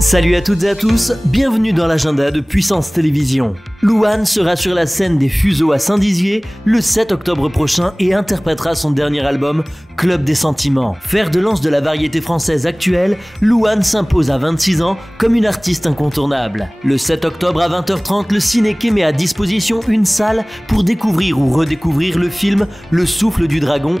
Salut à toutes et à tous, bienvenue dans l'agenda de Puissance Télévision. Louane sera sur la scène des Fuseaux à Saint-Dizier le 7 octobre prochain et interprétera son dernier album Club des Sentiments. Fer de lance de la variété française actuelle, Louane s'impose à 26 ans comme une artiste incontournable. Le 7 octobre à 20h30, le Cinéquai met à disposition une salle pour découvrir ou redécouvrir le film Le souffle du dragon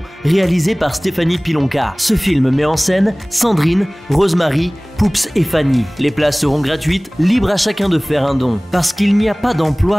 réalisé par Stéphanie Pilonka. Ce film met en scène Sandrine, Rosemary, Poups et Fanny. Les places seront gratuites, libres à chacun de faire un don. Parce qu'il n'y a pas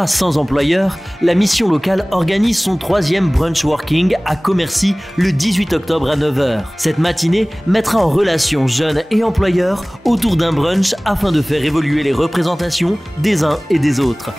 sans employeur, la mission locale organise son troisième brunch working à Commercy le 18 octobre à 9h. Cette matinée mettra en relation jeunes et employeurs autour d'un brunch afin de faire évoluer les représentations des uns et des autres.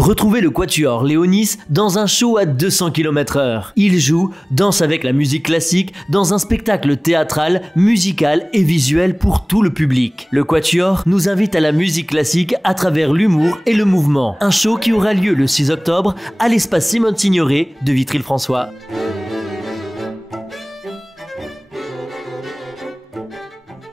Retrouvez le quatuor Léonis dans un show à 200 km/h. Il joue, danse avec la musique classique dans un spectacle théâtral, musical et visuel pour tout le public. Le quatuor nous invite à la musique classique à travers l'humour et le mouvement. Un show qui aura lieu le 6 octobre à l'espace Simone Signoret de Vitry-le-François.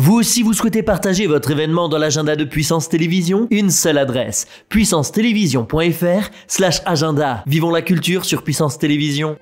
Vous aussi, vous souhaitez partager votre événement dans l'agenda de Puissance Télévision Une seule adresse, puissancetélévision.fr slash agenda. Vivons la culture sur Puissance Télévision.